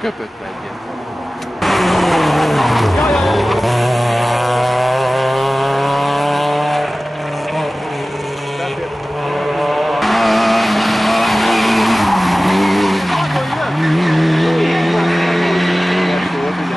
Köpött egyet.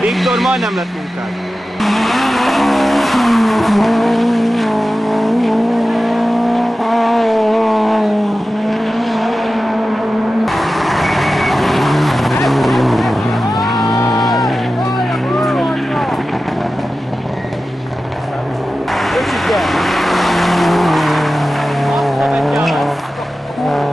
Viktor, majdnem lett munkád.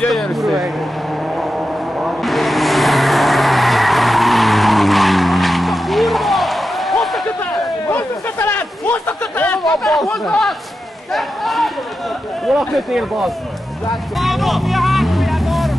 Gyönyörű szép. Hozd a kötelet! Hozd a kötelet! Hozd a kötelet! Hozd a Hol a kötél, bazd? Bravo! Mi a hátulját arra?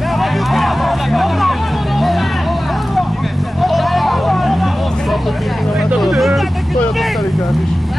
Be Toyota Celica is.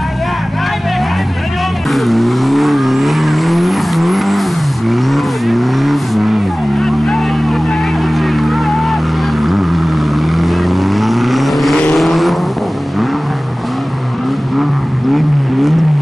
Mm-hmm.